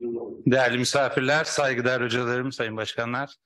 Değerli misafirler, saygıdeğer hocalarım, sayın başkanlar.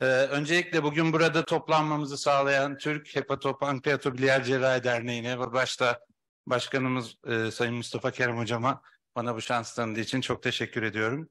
Ee, öncelikle bugün burada toplanmamızı sağlayan Türk Hepatopankreatobiliyer Cerrahi Derneği'ne ve başta başkanımız e, Sayın Mustafa Kerem Hocama bana bu şans tanıdığı için çok teşekkür ediyorum.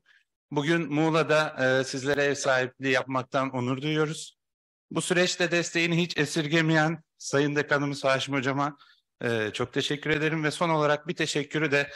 Bugün Muğla'da e, sizlere ev sahipliği yapmaktan onur duyuyoruz. Bu süreçte desteğini hiç esirgemeyen Sayın Dekanımız Haşim Hocama e, çok teşekkür ederim ve son olarak bir teşekkürü de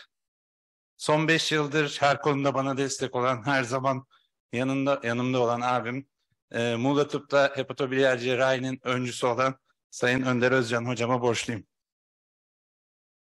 son beş yıldır her konuda bana destek olan, her zaman yanında yanımda olan abim, e, Muğla Tıp'ta hepatobiliyer cerrahinin öncüsü olan Sayın Önder Özcan hocama borçluyum.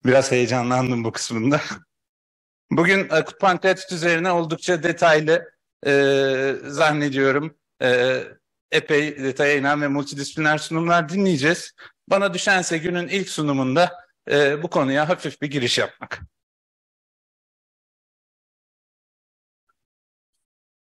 Biraz heyecanlandım bu kısmında. Bugün akut pankreatit üzerine oldukça detaylı e, zannediyorum e, epey detaya inen ve multidisipliner sunumlar dinleyeceğiz. Bana düşense günün ilk sunumunda e, bu konuya hafif bir giriş yapmak.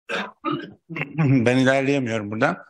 ben ilerleyemiyorum buradan.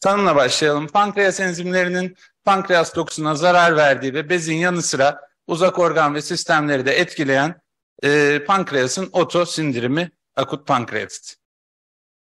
Tanımla başlayalım. Pankreas enzimlerinin pankreas dokusuna zarar verdiği ve bezin yanı sıra uzak organ ve sistemleri de etkileyen e, pankreasın oto sindirimi akut pankreatit.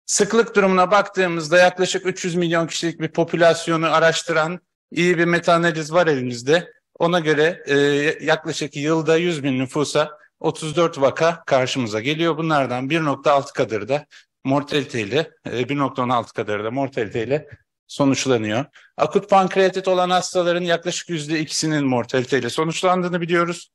Sıklık durumuna baktığımızda yaklaşık 300 milyon kişilik bir popülasyonu araştıran iyi bir metaanaliz var elimizde. Ona göre e, yaklaşık yılda 100 bin nüfusa 34 vaka karşımıza geliyor. Bunlardan 1.6 kadar da mortalite ile 1.16 kadar da mortalite ile sonuçlanıyor. Akut pankreatit olan hastaların yaklaşık %2'sinin mortalite ile sonuçlandığını biliyoruz.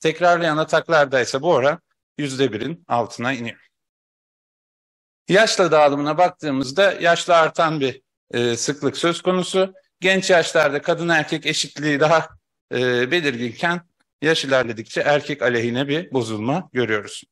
Tekrarlayan ataklarda ise bu oran %1'in altına iniyor. Yaşla dağılımına baktığımızda yaşla artan bir e, sıklık söz konusu. Genç yaşlarda kadın erkek eşitliği daha e, belirginken yaş ilerledikçe erkek aleyhine bir bozulma görüyoruz.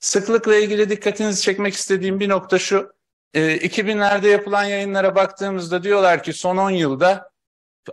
Sıklıkla ilgili dikkatinizi çekmek istediğim bir nokta şu. E, 2000'lerde yapılan yayınlara baktığımızda diyorlar ki son 10 yılda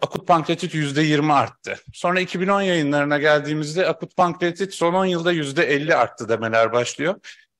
akut pankreatit %20 arttı. Sonra 2010 yayınlarına geldiğimizde akut pankreatit son 10 yılda %50 arttı demeler başlıyor.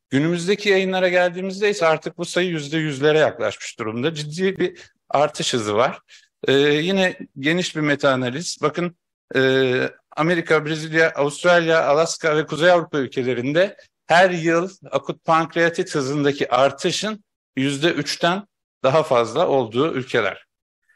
Günümüzdeki yayınlara geldiğimizde ise artık bu sayı %100'lere yaklaşmış durumda. Ciddi bir artış hızı var. Ee, yine geniş bir meta analiz. Bakın e, Amerika, Brezilya, Avustralya, Alaska ve Kuzey Avrupa ülkelerinde her yıl akut pankreatit hızındaki artışın yüzde üçten daha fazla olduğu ülkeler.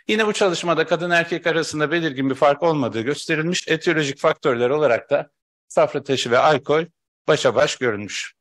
Yine bu çalışmada kadın erkek arasında belirgin bir fark olmadığı gösterilmiş. Etiyolojik faktörler olarak da safra taşı ve alkol başa baş görülmüş.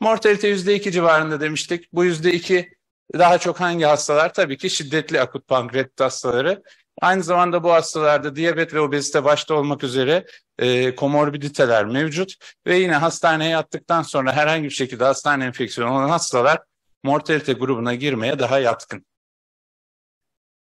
Mortalite %2 civarında demiştik. Bu %2 daha çok hangi hastalar? Tabii ki şiddetli akut pankreatit hastaları. Aynı zamanda bu hastalarda diyabet ve obezite başta olmak üzere e, komorbiditeler mevcut ve yine hastaneye yattıktan sonra herhangi bir şekilde hastane enfeksiyonu olan hastalar mortalite grubuna girmeye daha yatkın.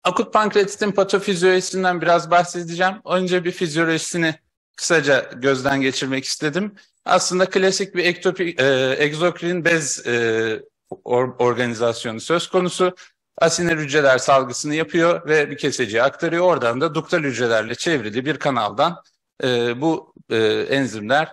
Akut pankreatitin patofizyolojisinden biraz bahsedeceğim. Önce bir fizyolojisini kısaca gözden geçirmek istedim. Aslında klasik bir ektopi, e, egzokrin bez e, or, organizasyonu söz konusu. Asinir hücreler salgısını yapıyor ve bir keseciye aktarıyor. Oradan da duktal hücrelerle çevrili bir kanaldan e, bu e, enzimler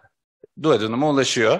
duodenuma ulaşıyor.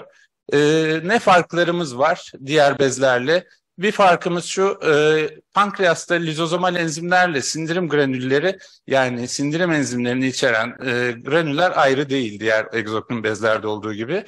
E, ne farklarımız var diğer bezlerle? Bir farkımız şu, e, pankreasta lizozomal enzimlerle sindirim granülleri yani sindirim enzimlerini içeren e, granüller ayrı değil diğer egzokrin bezlerde olduğu gibi.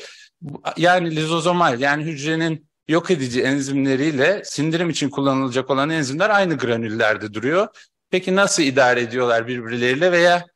Yani lizozomal yani hücrenin yok edici enzimleriyle sindirim için kullanılacak olan enzimler aynı granüllerde duruyor. Peki nasıl idare ediyorlar birbirleriyle veya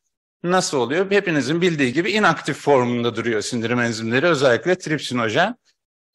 nasıl oluyor? Hepinizin bildiği gibi inaktif formunda duruyor sindirim enzimleri özellikle tripsinojen.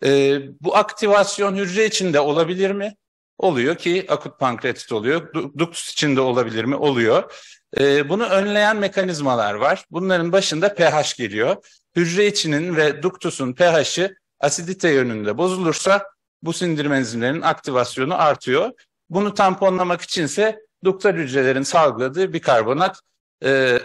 E, bu aktivasyon hücre içinde olabilir mi? Oluyor ki akut pankreatit oluyor. Ductus içinde olabilir mi? Oluyor. E, bunu önleyen mekanizmalar var. Bunların başında pH geliyor. Hücre içinin ve duktusun pH'i asidite yönünde bozulursa bu sindirim enzimlerinin aktivasyonu artıyor. Bunu tamponlamak içinse duktal hücrelerin salgıladığı bikarbonat e,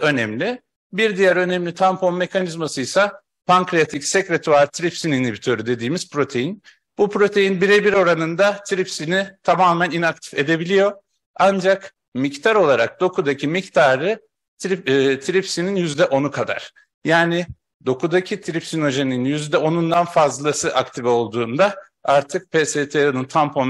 önemli. Bir diğer önemli tampon mekanizması ise pankreatik sekretuar tripsin inhibitörü dediğimiz protein. Bu protein birebir oranında tripsini tamamen inaktif edebiliyor. Ancak miktar olarak dokudaki miktarı trip, e, tripsinin yüzde onu kadar. Yani dokudaki tripsinojenin yüzde onundan fazlası aktive olduğunda artık PST'nin tampon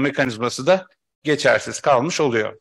mekanizması da geçersiz kalmış oluyor.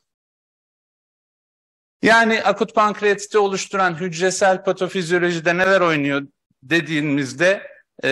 Yani akut pankreatiti oluşturan hücresel patofizyolojide neler oynuyor dediğimizde e,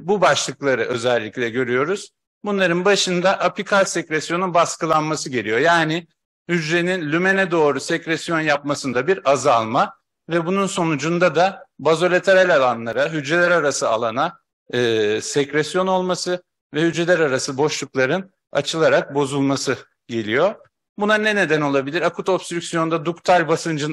bu başlıkları özellikle görüyoruz. Bunların başında apikal sekresyonun baskılanması geliyor. Yani hücrenin lümene doğru sekresyon yapmasında bir azalma ve bunun sonucunda da bazolateral alanlara, hücreler arası alana e, sekresyon olması ve hücreler arası boşlukların açılarak bozulması geliyor. Buna ne neden olabilir? Akut obstrüksiyonda duktal basıncın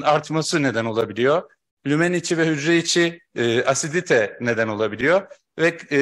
artması neden olabiliyor. Lümen içi ve hücre içi e, asidite neden olabiliyor. Ve e,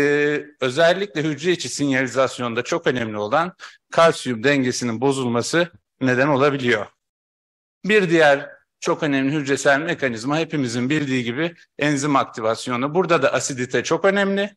özellikle hücre içi sinyalizasyonda çok önemli olan kalsiyum dengesinin bozulması neden olabiliyor. Bir diğer çok önemli hücresel mekanizma hepimizin bildiği gibi enzim aktivasyonu. Burada da asidite çok önemli.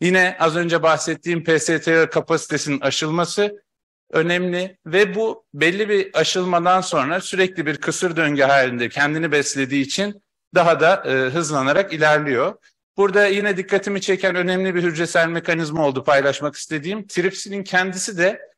Yine az önce bahsettiğim PSTR kapasitesinin aşılması önemli ve bu belli bir aşılmadan sonra sürekli bir kısır döngü halinde kendini beslediği için daha da e, hızlanarak ilerliyor. Burada yine dikkatimi çeken önemli bir hücresel mekanizma oldu paylaşmak istediğim. Tripsinin kendisi de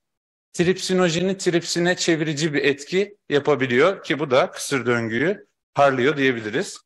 tripsinojeni tripsine çevirici bir etki yapabiliyor ki bu da kısır döngüyü harlıyor diyebiliriz.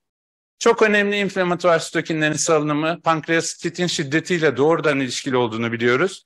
Çok önemli inflamatuar sitokinlerin salınımı pankreasitin şiddetiyle doğrudan ilişkili olduğunu biliyoruz.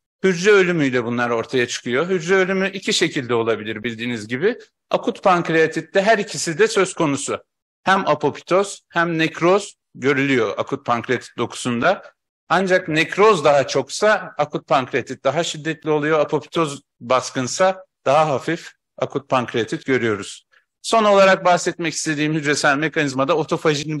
Hücre ölümüyle bunlar ortaya çıkıyor. Hücre ölümü iki şekilde olabilir bildiğiniz gibi. Akut pankreatitte her ikisi de söz konusu. Hem apoptoz hem nekroz görülüyor akut pankreatit dokusunda. Ancak nekroz daha çoksa akut pankreatit daha şiddetli oluyor. Apoptoz baskınsa daha hafif akut pankreatit görüyoruz. Son olarak bahsetmek istediğim hücresel mekanizmada otofajinin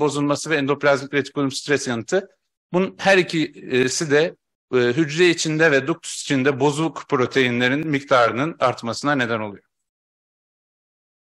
bozulması ve endoplazmik retikulum stres yanıtı. Bunun her ikisi de e, hücre içinde ve duktus içinde bozuk proteinlerin miktarının artmasına neden oluyor.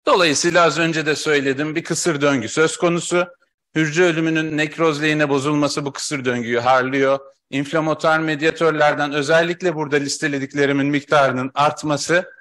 Dolayısıyla az önce de söyledim bir kısır döngü söz konusu. Hücre ölümünün nekroz lehine bozulması bu kısır döngüyü harlıyor. İnflamatuar medyatörlerden özellikle burada listelediklerimin miktarının artması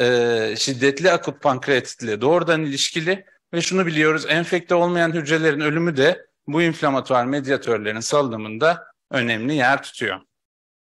e, şiddetli akut pankreatitle doğrudan ilişkili ve şunu biliyoruz enfekte olmayan hücrelerin ölümü de bu inflamatuar medyatörlerin salınımında önemli yer tutuyor.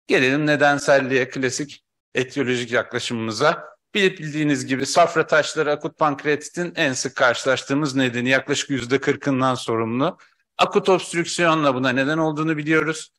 Gelelim nedenselliğe, klasik etiyolojik yaklaşımımıza. Bildiğiniz gibi safra taşları akut pankreatitin en sık karşılaştığımız nedeni yaklaşık yüzde kırkından sorumlu. Akut obstrüksiyonla buna neden olduğunu biliyoruz.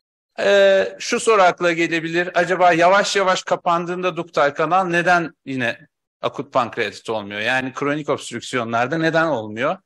Ee, şu soru akla gelebilir. Acaba yavaş yavaş kapandığında duktal kanal neden yine akut pankreatit olmuyor? Yani kronik obstrüksiyonlarda neden olmuyor?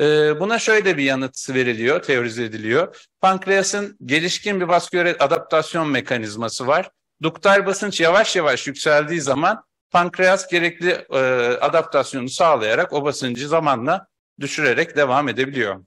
Ee, buna şöyle bir yanıt veriliyor, teorize ediliyor. Pankreasın gelişkin bir vasküler adaptasyon mekanizması var. Duktal basınç yavaş yavaş yükseldiği zaman pankreas gerekli e, adaptasyonu sağlayarak o basıncı zamanla düşürerek devam edebiliyor.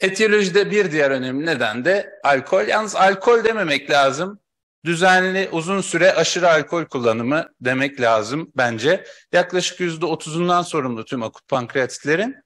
Etiyolojide bir diğer önemli neden de alkol. Yalnız alkol dememek lazım. Düzenli uzun süre aşırı alkol kullanımı demek lazım bence. Yaklaşık %30'undan sorumlu tüm akut pankreatitlerin.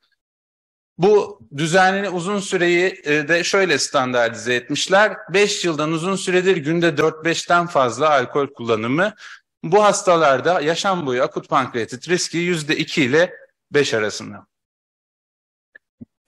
Bu düzenli uzun süreyi e, de şöyle standartize etmişler. 5 yıldan uzun süredir günde 4-5'ten fazla alkol kullanımı. Bu hastalarda yaşam boyu akut pankreatit riski %2 ile 5 arasında.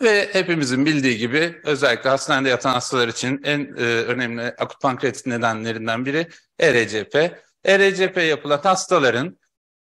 Ve hepimizin bildiği gibi özellikle hastanede yatan hastalar için en e, önemli akut pankreatit nedenlerinden biri ERCP. ERCP yapılan hastaların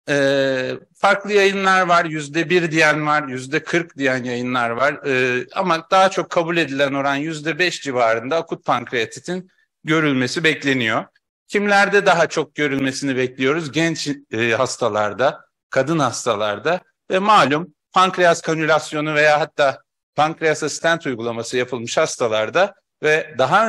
e, farklı yayınlar var. Yüzde bir diyen var, yüzde kırk diyen yayınlar var. E, ama daha çok kabul edilen oran yüzde beş civarında akut pankreatitin görülmesi bekleniyor. Kimlerde daha çok görülmesini bekliyoruz? Genç e, hastalarda, kadın hastalarda ve malum pankreas kanülasyonu veya hatta pankreasa stent uygulaması yapılmış hastalarda ve daha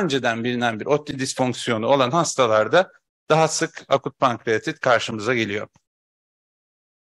önceden bilinen bir otli disfonksiyonu olan hastalarda daha sık akut pankreatit karşımıza geliyor.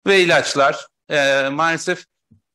Ve ilaçlar e, maalesef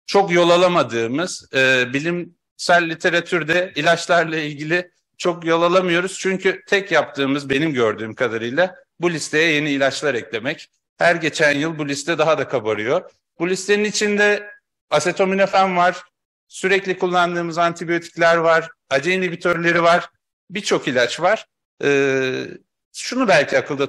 çok yol alamadığımız e, bilimsel literatürde ilaçlarla ilgili çok yol alamıyoruz. Çünkü tek yaptığımız benim gördüğüm kadarıyla bu listeye yeni ilaçlar eklemek. Her geçen yıl bu liste daha da kabarıyor. Bu listenin içinde asetaminofen var, sürekli kullandığımız antibiyotikler var, acı inhibitörleri var, birçok ilaç var. Ee, şunu belki akılda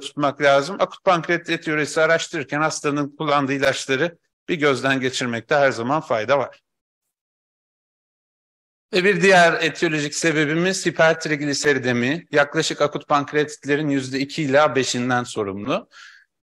tutmak lazım. Akut pankreatit etiyolojisi araştırırken hastanın kullandığı ilaçları bir gözden geçirmekte her zaman fayda var. Ve bir diğer etiyolojik sebebimiz hipertrigliseridemi. Yaklaşık akut pankreatitlerin %2 ila 5'inden sorumlu.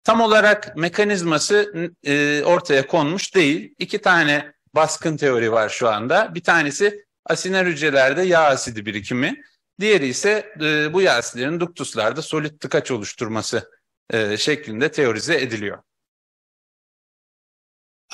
Tam olarak mekanizması e, ortaya konmuş değil. İki tane baskın teori var şu anda. Bir tanesi Asiner hücrelerde yağ asidi birikimi. Diğeri ise e, bu yağ asidlerin duktuslarda solit tıkaç oluşturması e, şeklinde teorize ediliyor.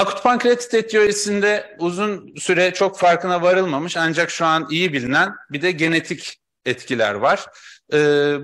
Akut pankreatit etiyorisinde uzun süre çok farkına varılmamış ancak şu an iyi bilinen bir de genetik etkiler var. Ee,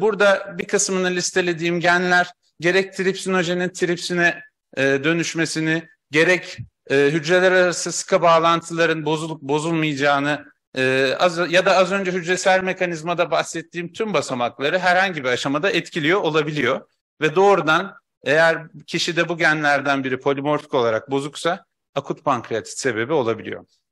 burada bir kısmını listelediğim genler gerek tripsinojenin tripsine e, dönüşmesini gerek e, hücreler arası sıkı bağlantıların bozulup bozulmayacağını e, az, ya da az önce hücresel mekanizmada bahsettiğim tüm basamakları herhangi bir aşamada etkiliyor olabiliyor. Ve doğrudan eğer kişide bu genlerden biri polimorfik olarak bozuksa akut pankreatit sebebi olabiliyor.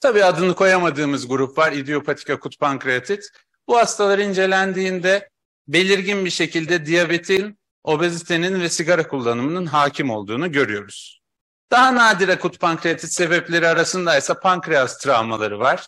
Tabii adını koyamadığımız grup var idiopatik akut pankreatit. Bu hastalar incelendiğinde belirgin bir şekilde diyabetin, obezitenin ve sigara kullanımının hakim olduğunu görüyoruz. Daha nadir akut pankreatit sebepleri arasında ise pankreas travmaları var,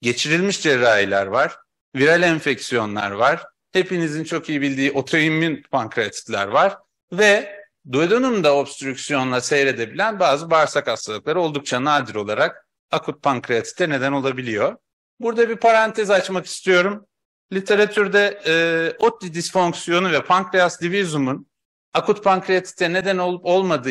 geçirilmiş cerrahiler var, viral enfeksiyonlar var, hepinizin çok iyi bildiği otoimmün pankreatitler var ve duodenumda obstrüksiyonla seyredebilen bazı bağırsak hastalıkları oldukça nadir olarak akut pankreatite neden olabiliyor. Burada bir parantez açmak istiyorum. Literatürde e, OTTI disfonksiyonu ve pankreas divizumun akut pankreatite neden olup olmadığı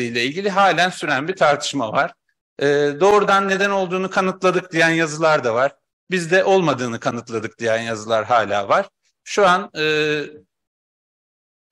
ile ilgili halen süren bir tartışma var. E, doğrudan neden olduğunu kanıtladık diyen yazılar da var. Bizde olmadığını kanıtladık diyen yazılar hala var. Şu an e,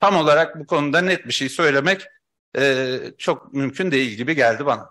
tam olarak bu konuda net bir şey söylemek e, çok mümkün değil gibi geldi bana.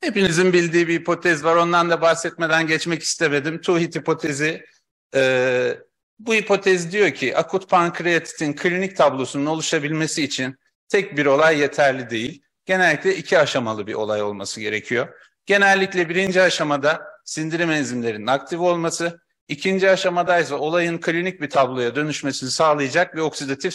Hepinizin bildiği bir hipotez var. Ondan da bahsetmeden geçmek istemedim. Tuhit hipotezi. E, bu hipotez diyor ki akut pankreatitin klinik tablosunun oluşabilmesi için tek bir olay yeterli değil. Genellikle iki aşamalı bir olay olması gerekiyor. Genellikle birinci aşamada sindirim enzimlerinin aktif olması, ikinci aşamada ise olayın klinik bir tabloya dönüşmesini sağlayacak bir oksidatif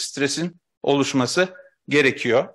stresin oluşması gerekiyor.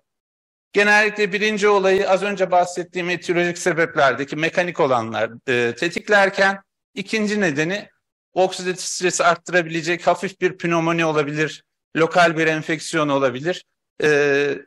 Genellikle birinci olayı az önce bahsettiğim etiyolojik sebeplerdeki mekanik olanlar e, tetiklerken ikinci nedeni oksidatif stresi arttırabilecek hafif bir pnömoni olabilir, lokal bir enfeksiyon olabilir. E,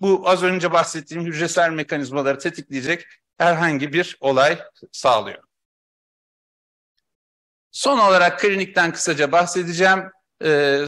bu az önce bahsettiğim hücresel mekanizmaları tetikleyecek herhangi bir olay sağlıyor. Son olarak klinikten kısaca bahsedeceğim e,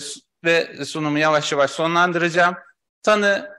ve sunumu yavaş yavaş sonlandıracağım. Tanı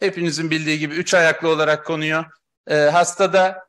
hepinizin bildiği gibi üç ayaklı olarak konuyor. E, hastada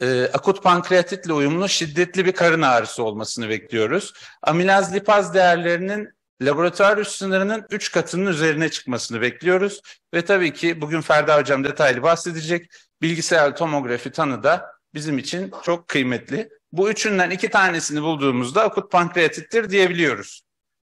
e, akut pankreatitle uyumlu şiddetli bir karın ağrısı olmasını bekliyoruz. Amilaz lipaz değerlerinin laboratuvar üst sınırının 3 katının üzerine çıkmasını bekliyoruz. Ve tabii ki bugün Ferda Hocam detaylı bahsedecek. Bilgisayar tomografi tanı da bizim için çok kıymetli. Bu üçünden iki tanesini bulduğumuzda akut pankreatittir diyebiliyoruz.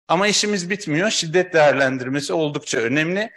Ama işimiz bitmiyor. Şiddet değerlendirmesi oldukça önemli.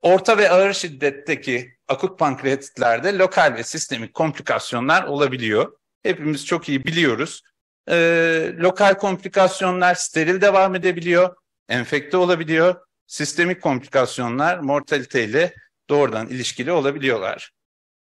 Orta ve ağır şiddetteki akut pankreatitlerde lokal ve sistemik komplikasyonlar olabiliyor. Hepimiz çok iyi biliyoruz. Ee, lokal komplikasyonlar steril devam edebiliyor, enfekte olabiliyor. Sistemik komplikasyonlar mortaliteyle doğrudan ilişkili olabiliyorlar.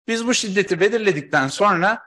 Biz bu şiddeti belirledikten sonra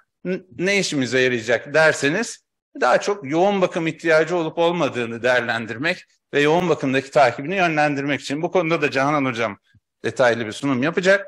ne işimize yarayacak derseniz daha çok yoğun bakım ihtiyacı olup olmadığını değerlendirmek ve yoğun bakımdaki takibini yönlendirmek için. Bu konuda da Canan Hocam detaylı bir sunum yapacak.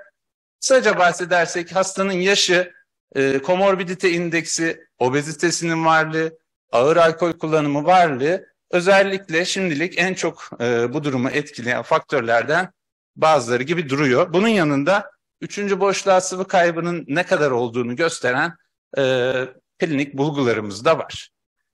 Kısaca bahsedersek hastanın yaşı, e, komorbidite indeksi, obezitesinin varlığı, ağır alkol kullanımı varlığı özellikle şimdilik en çok e, bu durumu etkileyen faktörlerden bazıları gibi duruyor. Bunun yanında üçüncü boşluğa sıvı kaybının ne kadar olduğunu gösteren e, klinik bulgularımız da var.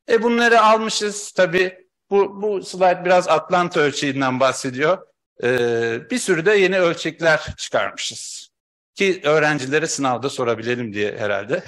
E bunları almışız tabii bu, bu slide biraz Atlanta ölçeğinden bahsediyor. Ee, bir sürü de yeni ölçekler çıkarmışız. Ki öğrencilere sınavda sorabilelim diye herhalde.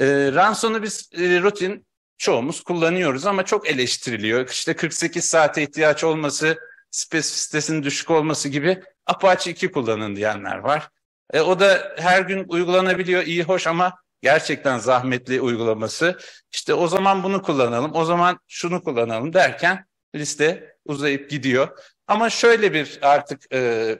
Ee, Ranson'u biz e, rutin çoğumuz kullanıyoruz ama çok eleştiriliyor. İşte 48 saate ihtiyaç olması, spesifitesinin düşük olması gibi Apache 2 kullanın diyenler var. E, o da her gün uygulanabiliyor, iyi hoş ama gerçekten zahmetli uygulaması. İşte o zaman bunu kullanalım, o zaman şunu kullanalım derken liste uzayıp gidiyor. Ama şöyle bir artık e,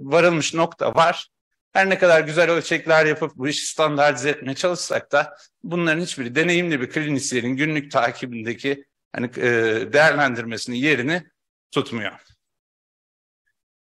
varılmış nokta var. Her ne kadar güzel ölçekler yapıp bu işi standartize etmeye çalışsak da bunların hiçbiri deneyimli bir klinisyenin günlük takibindeki hani e, değerlendirmesinin yerini tutmuyor.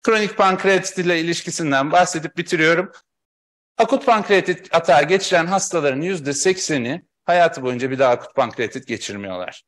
Kronik pankreatit ile ilişkisinden bahsedip bitiriyorum. Akut pankreatit atağı geçiren hastaların %80'i hayatı boyunca bir daha akut pankreatit geçirmiyorlar.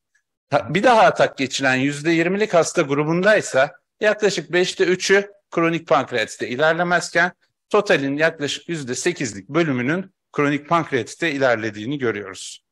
Bir daha atak geçiren %20'lik hasta grubundaysa yaklaşık 5'te 3'ü kronik pankreatite ilerlemezken totalin yaklaşık %8'lik bölümünün kronik pankreatite ilerlediğini görüyoruz.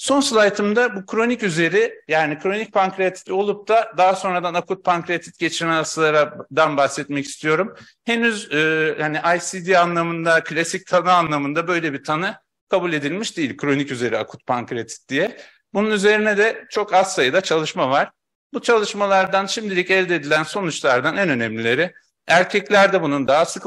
Son slaytımda bu kronik üzeri yani kronik pankreatit olup da daha sonradan akut pankreatit geçiren hastalardan bahsetmek istiyorum. Henüz e, hani ICD anlamında, klasik tanı anlamında böyle bir tanı kabul edilmiş değil kronik üzeri akut pankreatit diye. Bunun üzerine de çok az sayıda çalışma var. Bu çalışmalardan şimdilik elde edilen sonuçlardan en önemlileri erkeklerde bunun daha sık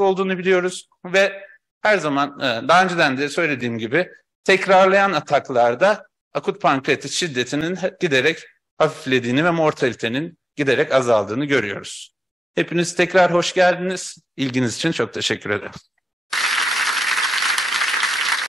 olduğunu biliyoruz ve her zaman e, daha önceden de söylediğim gibi tekrarlayan ataklarda akut pankreatit şiddetinin giderek hafiflediğini ve mortalitenin giderek azaldığını görüyoruz. Hepiniz tekrar hoş geldiniz. İlginiz için çok teşekkür ederim.